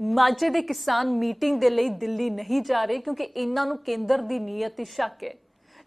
ਮਾਝੇ ਦੇ ਕਿਸਾਨ ਮੀਟਿੰਗ ਦੇ ਲਈ ਦਿੱਲੀ ਨਹੀਂ ਜਾ ਰਹੇ ਕਿਉਂਕਿ ਇਹਨਾਂ ਨੂੰ ਕੇਂਦਰ ਦੀ ਨੀਅਤ ਤੇ ਸ਼ੱਕ ਹੈ।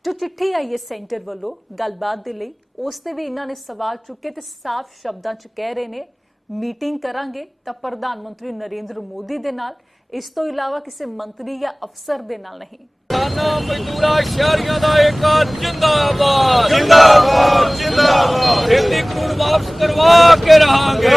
ਜੋ ਚਿੱਠੀ ਆਈ ਹੈ ਸੈਂਟਰ ਵੱਲੋਂ ਗੱਲਬਾਤ ਦੇ ਲਈ ਉਸ ਤੇ ਵੀ ਇਹਨਾਂ ਨੇ ਸਵਾਲ ਚੁੱਕੇ ਤੇ ਸਾਫ਼ ਸ਼ਬਦਾਂ 'ਚ ਕਹਿ ਰਹੇ ਨੇ ਮੀਟਿੰਗ ਕਰਾਂਗੇ ਤਾਂ ਪ੍ਰਧਾਨ ਮੰਤਰੀ ਨਰਿੰਦਰ ਮੋਦੀ ਦੇ ਨਾਲ ਇਸ ਤੋਂ ਇਲਾਵਾ ਕਿਸੇ ਮੰਤਰੀ ਜਾਂ ਅਫਸਰ ਦੇ ਨਾਲ ਨਹੀਂ। ਕਿਸਾਨਾਂ ਮਜ਼ਦੂਰਾਂ ਸ਼ਹਿਰੀਆਂ ਦਾ ਏਕਾ ਜਿੰਦਾਬਾਦ। ਜਿੰਦਾਬਾਦ ਜਿੰਦਾਬਾਦ। ਖੇਤੀ ਕਾਨੂੰਨ ਵਾਪਸ ਕਰਵਾ ਕੇ ਰਹਾਂਗੇ।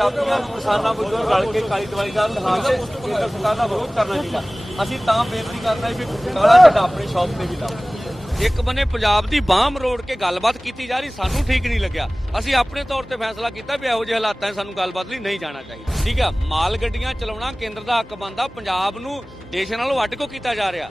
ਪੰਜਾਬੀਆਂ ਨੂੰ ਕਿਸਾਨਾਂ ਮਜ਼ਦੂਰ ਰਲ ਕੇ ਕਾਲੀ ਦਵਾਈ ਦਾ ਨਿਹੰਗ ਕੇਂਦਰ ਸਰਕਾਰ ਦਾ ਵਿਰੋਧ ਕਰਨਾ ਚਾਹੀਦਾ। ਅਸੀਂ ਤਾਂ ਬੇਨਤੀ ਕਰਨਾ ਹੈ ਵੀ ਕਾਲਾ ਝੰਡਾ ਆਪਣੀ ਸ਼ੌਪ ਤੇ ਵੀ ਲਾਓ। ਇੱਕ ਬੰਨੇ ਪੰਜਾਬ ਦੀ ਬਾਹ ਮਰੋੜ ਕੇ ਗੱਲਬਾਤ ਕੀਤੀ ਜਾ ਰਹੀ ਸਾਨੂੰ ਠੀਕ ਨਹੀਂ ਲੱਗਿਆ। ਅਸੀਂ ਆਪਣੇ ਤੌਰ ਤੇ ਫੈਸਲਾ ਕੀਤਾ ਵੀ ਇਹੋ ਜਿਹੇ ਹਾਲਾਤਾਂ 'ਚ ਸਾਨੂੰ ਗੱਲਬਾਤ ਲਈ ਨਹੀਂ ਜਾਣਾ ਚਾਹੀਦਾ। ਠੀਕ ਆ ਮਾਲ ਗੱਡੀਆਂ ਚਲਾਉਣਾ ਕੇਂਦਰ ਦਾ ਹੱਕ ਬਣਦਾ ਪੰਜਾਬ ਨੂੰ ਦੇਸ਼ ਨਾਲੋਂ ਵੱਡ ਕੋ ਕੀਤਾ ਜਾ ਰਿਹਾ।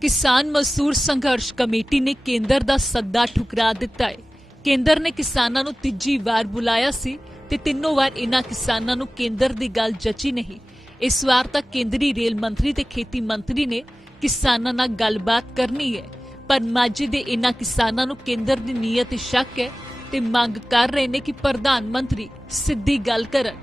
ਕਿਸਾਨ ਮਜ਼ਦੂਰ ਸੰਘਰਸ਼ ਕਮੇਟੀ ਨੇ ਕੇਂਦਰ ਦਾ ਸੱਦਾ ਠੁਕਰਾ ਦਿੱਤਾ ਹੈ। ਕੇਂਦਰ ਨੇ ਕਿਸਾਨਾਂ ਨੂੰ ਤੀਜੀ ਵਾਰ ਬੁਲਾਇਆ ਸੀ ਤੇ ਤਿੰਨੋਂ ਵਾਰ ਇਹਨਾਂ ਕਿਸਾਨਾਂ ਨੂੰ ਕੇਂਦਰ ਦੀ ਗੱਲ ਜਚੀ ਨਹੀਂ। ਇਸ ਵਾਰ ਤਾਂ ਕੇਂਦਰੀ ਰੇਲ ਮੰਤਰੀ ਤੇ ਖੇਤੀ ਮੰਤਰੀ ਨੇ ਕਿਸਾਨਾਂ ਨਾਲ ਗੱਲਬਾਤ ਕਰਨੀ ਹੈ। ਪਰ ਮਾਝੇ ਦੇ ਇਹਨਾਂ ਕਿਸਾਨਾਂ ਨੂੰ ਕੇਂਦਰ ਦੀ ਨੀਅਤ ਤੇ ਸ਼ੱਕ ਹੈ ਤੇ ਮੰਗ ਕਰ ਰਹੇ ਨੇ ਕਿ ਪ੍ਰਧਾਨ ਮੰਤਰੀ ਸਿੱਧੀ ਗੱਲ ਕਰਨ।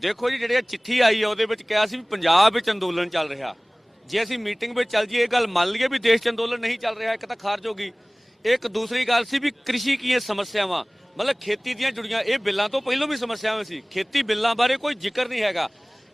ਦੇਖੋ ਜੀ, ਜਿਹੜੀ ਚਿੱਠੀ ਆਈ ਹੈ ਉਹਦੇ ਵਿੱਚ ਕਿਹਾ ਸੀ ਵੀ ਪੰਜਾਬ ਵਿੱਚ ਅੰਦੋਲਨ ਚੱਲ ਰਿਹਾ। ਜੇ ਅਸੀਂ ਮੀਟਿੰਗ ਵਿੱਚ ਚੱਲ ਜੀਏ ਇਹ ਗੱਲ ਮੰਨ ਲਈਏ ਵੀ ਦੇਸ਼ 'ਚ ਅੰਦੋਲਨ ਨਹੀਂ ਚੱਲ ਰਿਹਾ, ਇੱਕ ਤਾਂ ਖਾਰਜ ਹੋ ਗਈ। ਇੱਕ ਦੂਸਰੀ ਗੱਲ ਸੀ ਵੀ ਕ੍ਰਿਸ਼ੀ ਕੀਆਂ ਸਮੱਸਿਆਵਾਂ? ਮਤਲਬ ਖੇਤੀ ਦੀਆਂ ਜੁੜੀਆਂ, ਇਹ ਬਿੱਲਾਂ ਤੋਂ ਪਹਿਲਾਂ ਵੀ ਸਮੱਸਿਆਵਾਂ ਸੀ। ਖੇਤੀ ਬਿੱਲਾਂ ਬਾਰੇ ਕੋਈ ਜ਼ਿਕਰ ਨਹੀਂ ਹੈਗਾ।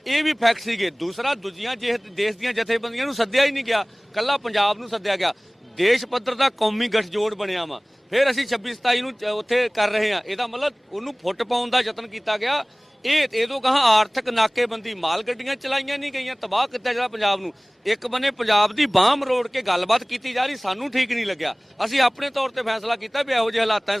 ਇਹ ਵੀ ਫੈਕਟ ਸੀਗੇ। ਦੂਸਰਾ, ਦੂਜੀਆਂ ਜੇ ਦੇਸ਼ ਦੀਆਂ ਜਥੇਬੰਦੀਆਂ ਨੂੰ ਸੱਦਿਆ ਹੀ ਨਹੀਂ ਗਿਆ। ਕੱਲਾ ਪੰਜਾਬ ਨੂੰ ਸੱਦਿਆ ਗਿਆ। ਦੇਸ਼ ਪੱਧਰ ਦਾ ਕੌਮੀ ਗੱਠਜੋੜ ਬਣਿਆ ਵਾ। ਫਿਰ ਅਸੀਂ 26 27 ਨੂੰ ਉੱਥੇ ਕਰ ਰਹੇ ਹਾਂ। ਇਹਦਾ ਮਤਲਬ ਉਹਨੂੰ ਫੁੱਟ ਪਾਉਣ ਦਾ ਯਤਨ ਕੀਤਾ ਗਿਆ। ਇਹ, ਇਹਦੋਂ ਕਹਾ ਆਰਥਿਕ ਨਾਕੇਬੰਦੀ ਮਾਲ ਗੱਡੀਆਂ ਚਲਾਈਆਂ ਨਹੀਂ ਗਈਆਂ, ਤਬਾਹ ਕੀਤਾ ਜਿਹੜਾ ਪੰਜਾਬ ਨੂੰ। ਇੱਕ ਬੰਨੇ ਪੰਜਾਬ ਦੀ ਬਾਹ ਮਰੋੜ ਕੇ ਗੱਲਬਾਤ ਕੀਤੀ ਜਾ ਰਹੀ, ਸਾਨੂੰ ਠੀਕ ਨਹੀਂ ਲੱਗਿਆ। ਅਸੀਂ ਆਪਣੇ ਤੌਰ ਤੇ ਫੈਸਲਾ ਕੀਤਾ ਵੀ ਇਹੋ ਜਿਹੇ ਹਾਲਾਤਾਂ 'ਚ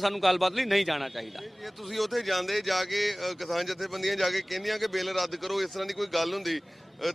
ਸਾਨੂੰ ਗੱਲਬਾਤ ਲਈ ਨਹੀਂ ਜਾਣਾ ਚਾਹੀਦਾ। ਜੇ ਤੁਸੀਂ ਉੱਥੇ ਜਾਂਦੇ, ਜਾ ਕੇ ਕਿਸਾਨ ਜਥੇਬੰਦੀਆਂ ਜਾ ਕੇ ਕਹਿੰਦੀਆਂ ਕਿ ਬਿੱਲ ਰੱਦ ਕਰੋ, ਇਸ ਤਰ੍ਹਾਂ ਦੀ ਕੋਈ ਗੱਲ ਹੁੰਦੀ।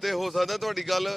ਤੇ ਹੋ ਸਕਦਾ ਤੁਹਾਡੀ ਗੱਲ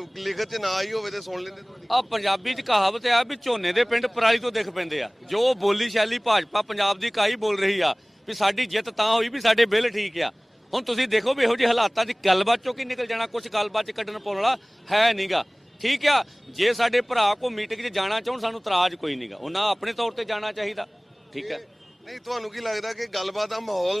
ਲਿਖਤ 'ਚ ਨਾ ਆਈ ਹੋਵੇ ਤੇ ਸੁਣ ਲੈਂਦੇ ਤੁਹਾਡੀ। ਆ ਪੰਜਾਬੀ ਚ ਕਹਾਵਤ ਆ ਵੀ ਝੋਨੇ ਦੇ ਪਿੰਡ ਪਰਾਲੀ ਤੋਂ ਦਿਖ ਪੈਂਦੇ ਆ। ਜੋ ਬੋਲੀ ਸ਼ੈਲੀ ਭਾਜਪਾ ਪੰਜਾਬ ਦੀ ਕਾਈ ਬੋਲ ਰਹੀ ਆ, ਵੀ ਸਾਡੀ ਜਿੱਤ ਤਾਂ ਹੋਈ ਵੀ ਸਾਡੇ ਬਿੱਲ ਠੀਕ ਆ। ਹੁਣ ਤੁਸੀਂ ਦੇਖੋ ਵੀ ਇਹੋ ਜਿਹੇ ਹਾਲਾਤਾਂ ਚ ਗੱਲਬਾਤ ਚੋਂ ਕੀ ਨਿਕਲ ਜਾਣਾ ਕੁਝ ਗੱਲਬਾਤ ਚ ਕੱਢਣ ਪਾਉਣ ਵਾਲਾ ਹੈ ਨਹੀਂਗਾ ਠੀਕ ਆ, ਜੇ ਸਾਡੇ ਭਰਾ ਕੋ ਮੀਟਿੰਗ 'ਚ ਜਾਣਾ ਚਾਹੁਣ, ਸਾਨੂੰ ਤਰਾਜ ਕੋਈ ਨਹੀਂਗਾ ਉਹਨਾਂ ਆਪਣੇ ਤੌਰ ਤੇ ਜਾਣਾ ਚਾਹੀਦਾ। ਠੀਕ ਹੈ ਨਹੀਂ ਤੁਹਾਨੂੰ ਕੀ ਲੱਗਦਾ ਕਿ ਗੱਲਬਾਤ ਦਾ ਮਾਹੌਲ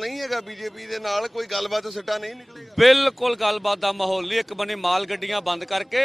ਨਹੀਂ ਹੈਗਾ ਬੀਜੇਪੀ ਦੇ ਨਾਲ? ਕੋਈ ਗੱਲਬਾਤ ਤੋਂ ਸਿੱਟਾ ਨਹੀਂ ਨਿਕਲੇਗਾ? ਬਿਲਕੁਲ ਗੱਲਬਾਤ ਦਾ ਮਾਹੌਲ ਨਹੀਂ। ਇੱਕ ਬੰਨੇ ਮਾਲ ਗੱਡੀਆਂ ਬੰਦ ਕਰਕੇ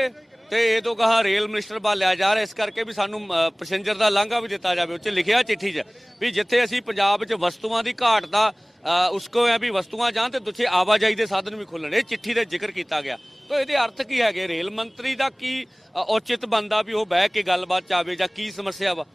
ਤੇ ਇਹ ਤੋਂ ਕਹਾ ਰੇਲ ਮਿਨਿਸਟਰ ਬਾ ਲਿਆ ਜਾ ਰਿਹਾ। ਇਸ ਕਰਕੇ ਵੀ ਸਾਨੂੰ ਪੈਸੇਂਜਰ ਦਾ ਲਾਂਘਾ ਵੀ ਦਿੱਤਾ ਜਾਵੇ। ਉੱਚ ਲਿਖਿਆ ਚਿੱਠੀ 'ਚ ਵੀ ਜਿੱਥੇ ਅਸੀਂ ਪੰਜਾਬ ਚ ਵਸਤੂਆਂ ਦੀ ਘਾਟ ਦਾ ਉਸਕੋ ਹੈ ਵੀ ਵਸਤੂਆਂ ਜਾਣ ਤੇ ਦੂਜੇ ਆਵਾਜਾਈ ਦੇ ਸਾਧਨ ਵੀ ਖੋਲਣ ਇਹ ਚਿੱਠੀ ਦਾ ਜ਼ਿਕਰ ਕੀਤਾ ਗਿਆ। ਤਾਂ ਇਹਦੇ ਅਰਥ ਕੀ ਹੈਗੇ? ਰੇਲ ਮੰਤਰੀ ਦਾ ਕੀ ਅ, ਔਚਿਤ ਬੰਦਾ ਵੀ ਉਹ ਬਹਿ ਕੇ ਗੱਲਬਾਤ ਚ ਆਵੇ ਜਾਂ ਕੀ ਸਮੱਸਿਆ ਵਾ?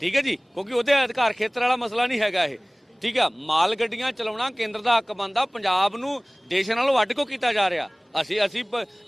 ਠੀਕ ਹੈ ਜੀ, ਕਿਉਂਕਿ ਉਹਦੇ ਅਧਿਕਾਰ ਖੇਤਰ ਵਾਲਾ ਮਸਲਾ ਨਹੀਂ ਹੈਗਾ ਇਹ। ਠੀਕ ਆ, ਮਾਲ ਗੱਡੀਆਂ ਚਲਾਉਣਾ ਕੇਂਦਰ ਦਾ ਹੱਕ ਬਣਦਾ, ਪੰਜਾਬ ਨੂੰ ਦੇਸ਼ ਨਾਲੋਂ ਵੱਡ ਕੋ ਕੀਤਾ ਜਾ ਰਿਹਾ। ਅਸੀਂ ਅਸੀਂ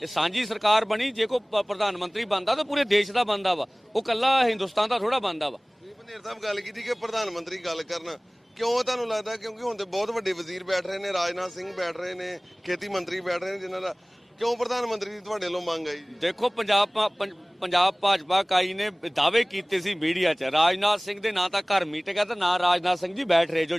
ਸਾਂਝੀ ਸਰਕਾਰ ਬਣੀ, ਜੇ ਕੋ ਪ੍ਰਧਾਨ ਮੰਤਰੀ ਬਣਦਾ ਤਾਂ ਪੂਰੇ ਦੇਸ਼ ਦਾ ਬਣਦਾ ਵਾ। ਉਹ ਕੱਲਾ ਹਿੰਦੁਸਤਾਨ ਦਾ ਥੋੜਾ ਬਣਦਾ ਵਾ। ਤੁਸੀਂ ਸਾਹਿਬ ਗੱਲ ਕੀਤੀ ਕਿ ਪ੍ਰਧਾਨ ਮੰਤਰੀ ਗੱਲ ਕਰਨ। ਕਿਉਂ ਤੁਹਾਨੂੰ ਲੱਗਦਾ? ਕਿਉਂਕਿ ਹੁਣ ਤੇ ਬਹੁਤ ਵੱਡੇ ਵਜ਼ੀਰ ਬੈਠ ਰਹੇ ਨੇ, ਰਾਜਨਾਥ ਸਿੰਘ ਬੈਠ ਰਹੇ ਨੇ, ਖੇਤੀ ਮੰਤਰੀ ਬੈਠ ਰਹੇ ਨੇ, ਜਿਨ੍ਹਾਂ ਦਾ ਕਿਉਂ ਪ੍ਰਧਾਨ ਮੰਤਰੀ ਦੀ ਤੁਹਾਡੇ ਵੱਲੋਂ ਮੰਗ ਆਈ ਜੀ? ਦੇਖੋ, ਪੰਜਾਬ ਭਾ- ਪੰ- ਪੰਜਾਬ ਭਾਜਪਾ ਇਕਾਈ ਨੇ ਦਾਅਵੇ ਕੀਤੇ ਸੀ ਮੀਡੀਆ 'ਚ, ਰਾਜਨਾਥ ਸਿੰਘ ਦੇ ਨਾਂ ਤਾਂ ਘਰ ਮੀਟਿੰਗ ਹੈ ਤੇ ਨਾ ਰਾਜਨਾਥ ਸਿੰਘ ਜੀ ਬੈਠ ਰਹੇ, ਜੋ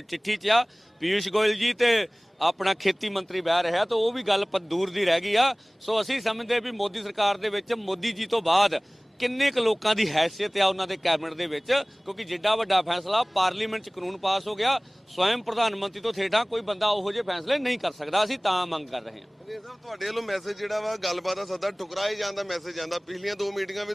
ਚਿੱਠੀ 'ਚ ਆ, ਪੀਯੂਸ਼ ਗੋਇਲ ਜੀ ਤੇ ਆਪਣਾ ਖੇਤੀ ਮੰਤਰੀ ਬਹਿ ਰਿਹਾ, ਤਾਂ ਉਹ ਵੀ ਗੱਲ ਪ- ਦੂਰ ਦੀ ਰਹਿ ਗਈ ਆ। ਸੋ ਅਸੀਂ ਸਮਝਦੇ ਵੀ ਮੋਦੀ ਸਰਕਾਰ ਦੇ ਵਿੱਚ ਮੋਦੀ ਜੀ ਤੋਂ ਬਾਅਦ ਕਿੰਨੇ ਕੁ ਲੋਕਾਂ ਦੀ ਹੈਸੀਅਤ ਆ ਉਹਨਾਂ ਦੇ ਕੈਬਨਿਟ ਦੇ ਵਿੱਚ? ਕਿਉਂਕਿ ਜਿੱਡਾ ਵੱਡਾ ਫੈਸਲਾ ਪਾਰਲੀਮੈਂਟ 'ਚ ਕਾਨੂੰਨ ਪਾਸ ਹੋ ਗਿਆ ਸਵੈਮ ਪ੍ਰਧਾਨ ਮੰਤਰੀ ਤੋਂ ਥੇਠਾਂ ਕੋਈ ਬੰਦਾ ਉਹੋ ਜਿਹੇ ਫੈਸਲੇ ਨਹੀਂ ਕਰ ਸਕਦਾ ਅਸੀਂ ਤਾਂ ਮੰਗ ਕਰ ਰਹੇ ਹਾਂ। ਬਨੇਰ ਸਾਹਿਬ ਤੁਹਾਡੇ ਵੱਲੋਂ ਮੈਸੇਜ ਜਿਹੜਾ ਵਾ ਗੱਲਬਾਤ ਦਾ ਸੱਦਾ ਠੁਕਰਾਏ ਜਾਣ ਦਾ ਮੈਸੇਜ ਜਾਂਦਾ। ਪਿਛਲੀਆਂ ਦੋ ਮੀਟਿੰਗਾਂ ਵੀ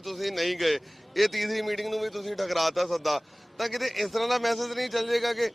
ਤੁਸੀਂ ਨਹੀਂ ਗਏ ਇਹ ਤੀਸਰੀ ਮੀਟਿੰਗ ਨੂੰ ਵੀ ਤੁਸੀਂ ਠਕਰਾਤਾ ਸੱਦਾ। ਤਾਂ ਕਿਤੇ ਇਸ ਤਰ੍ਹਾਂ ਦਾ ਮੈਸੇਜ ਨਹੀਂ ਚੱਲ ਜਾਏਗਾ ਕਿ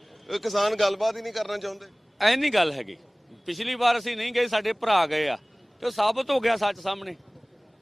ਕਿਸਾਨ ਗੱਲਬਾਤ ਹੀ ਨਹੀਂ ਕਰਨਾ ਚਾਹੁੰਦੇ? ਐ ਨਹੀਂ ਗੱਲ ਹੈਗੀ। ਪਿਛਲੀ ਵਾਰ ਅਸੀਂ ਨਹੀਂ ਗਏ ਸਾਡੇ ਭਰਾ ਗਏ ਆ। ਤੇ ਸਾਬਤ ਹੋ ਗਿਆ ਸੱਚ ਸਾਹਮਣੇ।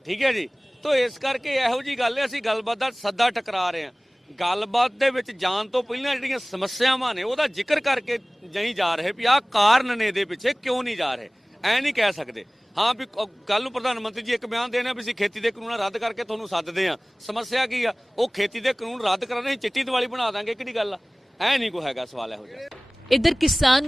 ਠੀਕ ਹੈ ਜੀ? ਤੋਂ ਇਸ ਕਰਕੇ ਇਹੋ ਜੀ ਗੱਲ ਹੈ, ਅਸੀਂ ਗੱਲਬਾਤ ਦਾ ਸੱਦਾ ਟਕਰਾ ਰਹੇ ਹਾਂ। ਗੱਲਬਾਤ ਦੇ ਵਿੱਚ ਜਾਣ ਤੋਂ ਪਹਿਲਾਂ ਜਿਹੜੀਆਂ ਸਮੱਸਿਆਵਾਂ ਨੇ, ਉਹਦਾ ਜ਼ਿਕਰ ਕਰਕੇ ਨਹੀਂ ਜਾ ਰਹੇ ਵੀ ਆਹ ਕਾਰਨ ਨੇ ਇਹਦੇ ਪਿੱਛੇ, ਕਿਉਂ ਨਹੀਂ ਜਾ ਰਹੇ? ਐ ਨਹੀਂ ਕਹਿ ਸਕਦੇ। ਹਾਂ ਵੀ ਕੱਲ ਨੂੰ ਪ੍ਰਧਾਨ ਮੰਤਰੀ ਜੀ ਇੱਕ ਬਿਆਨ ਦੇਣਾ ਵੀ ਅਸੀਂ ਖੇਤੀ ਦੇ ਕਾਨੂੰਨ ਰੱਦ ਕਰਕੇ ਤੁਹਾਨੂੰ ਸੱਦਦੇ ਆ ਸਮੱਸਿਆ ਕੀ ਆ? ਉਹ ਖੇਤੀ ਦੇ ਕਾਨੂੰਨ ਰੱਦ ਕਰਾਣੇ ਚਿੱਟੀ ਦੀਵਾਲੀ ਬਣਾ ਦਾਂਗੇ, ਕਿਹੜੀ ਗੱਲ ਆ? ਐ ਨਹੀਂ ਕੋਈ ਹੈਗਾ ਸਵਾਲ ਇਹੋ ਜਿਹਾ। ਇਧਰ ਕਿਸਾਨ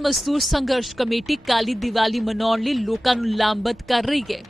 ਮਜ਼ਦੂਰ ਸੰਘਰਸ਼ ਕਮੇਟੀ ਕਾਲੀ ਦੀਵਾਲੀ ਮਨਾਉਣ ਲਈ ਲੋਕਾਂ ਨੂੰ ਲਾਮਬੱਧ ਕਰ ਰਹੀ ਹੈ।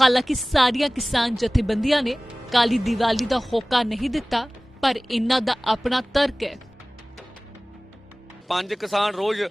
ਹਾਲਾਂਕਿ ਸਾਰੀਆਂ ਕਿਸਾਨ ਜਥੇਬੰਦੀਆਂ ਨੇ ਕਾਲੀ ਦੀਵਾਲੀ ਦਾ ਹੋਕਾ ਨਹੀਂ ਦਿੱਤਾ, ਪਰ ਇਹਨਾਂ ਦਾ ਆਪਣਾ ਤਰਕ ਹੈ। ਪੰਜ ਕਿਸਾਨ ਰੋਜ਼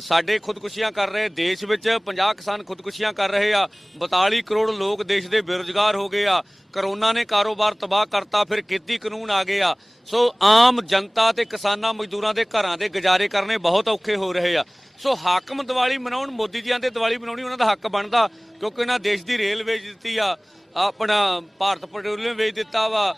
ਸਾਡੇ ਖੁਦਕੁਸ਼ੀਆਂ ਕਰ ਰਹੇ, ਦੇਸ਼ ਵਿੱਚ 50 ਕਿਸਾਨ ਖੁਦਕੁਸ਼ੀਆਂ ਕਰ ਰਹੇ ਆ 42 ਕਰੋੜ ਲੋਕ ਦੇਸ਼ ਦੇ ਬੇਰੁਜ਼ਗਾਰ ਹੋ ਗਏ ਆ, ਕਰੋਨਾ ਨੇ ਕਾਰੋਬਾਰ ਤਬਾਹ ਕਰਤਾ, ਫਿਰ ਖੇਤੀ ਕਾਨੂੰਨ ਆ ਗਏ ਆ। ਸੋ ਆਮ ਜਨਤਾ ਤੇ ਕਿਸਾਨਾਂ ਮਜ਼ਦੂਰਾਂ ਦੇ ਘਰਾਂ ਦੇ ਗੁਜ਼ਾਰੇ ਕਰਨੇ ਬਹੁਤ ਔਖੇ ਹੋ ਰਹੇ ਆ। ਸੋ ਹਾਕਮ ਦੀਵਾਲੀ ਮਨਾਉਣ, ਮੋਦੀ ਜੀ ਆਂਦੇ ਦੀਵਾਲੀ ਮਨਾਉਣੀ, ਉਹਨਾਂ ਦਾ ਹੱਕ ਬਣਦਾ, ਕਿਉਂਕਿ ਇਹਨਾਂ ਦੇਸ਼ ਦੀ ਰੇਲ ਵੇਚ ਦਿੱਤੀ ਆ, ਆਪਣਾ ਭਾਰਤ ਪੈਟਰੋਲੀਅਮ ਵੇਚ ਦਿੱਤਾ ਵਾ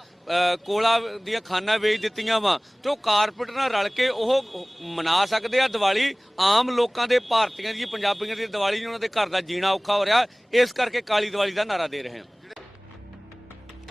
ਕੋਲਾ ਦੀਆਂ ਖਾਨਾਂ ਵੇਚ ਦਿੱਤੀਆਂ ਵਾ ਤੇ ਉਹ ਕਾਰਪੋਰੇਟ ਨਾਲ ਰਲ ਕੇ ਉਹ ਮਨਾ ਸਕਦੇ ਆ। ਦੀਵਾਲੀ ਆਮ ਲੋਕਾਂ ਦੇ ਭਾਰਤੀਆਂ ਦੀ, ਪੰਜਾਬੀਆਂ ਦੀ ਦੀਵਾਲੀ ਨਹੀਂ, ਉਹਨਾਂ ਦੇ ਘਰ ਦਾ ਜੀਣਾ ਔਖਾ ਹੋ ਰਿਹਾ। ਇਸ ਕਰਕੇ ਕਾਲੀ ਦੀਵਾਲੀ ਦਾ ਨਾਰਾ ਦੇ ਰਹੇ ਹਾਂ।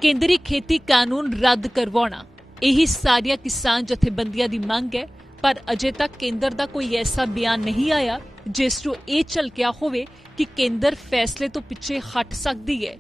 ਕੇਂਦਰੀ ਖੇਤੀ ਕਾਨੂੰਨ ਰੱਦ ਕਰਵਾਉਣਾ। ਇਹੀ ਸਾਰੀਆਂ ਕਿਸਾਨ ਜਥੇਬੰਦੀਆਂ ਦੀ ਮੰਗ ਹੈ, ਪਰ ਅਜੇ ਤੱਕ ਕੇਂਦਰ ਦਾ ਕੋਈ ਐਸਾ ਬਿਆਨ ਨਹੀਂ ਆਇਆ, ਜਿਸ ਤੋਂ ਇਹ ਝਲਕਿਆ ਹੋਵੇ ਕਿ ਕੇਂਦਰ ਫੈਸਲੇ ਤੋਂ ਪਿੱਛੇ ਹਟ ਸਕਦੀ ਹੈ।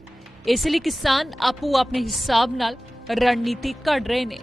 ਇਸ ਲਈ ਕਿਸਾਨ ਆਪੋ ਆਪਣੇ ਹਿਸਾਬ ਨਾਲ ਰਣਨੀਤੀ ਘੜ ਰਹੇ ਨੇ।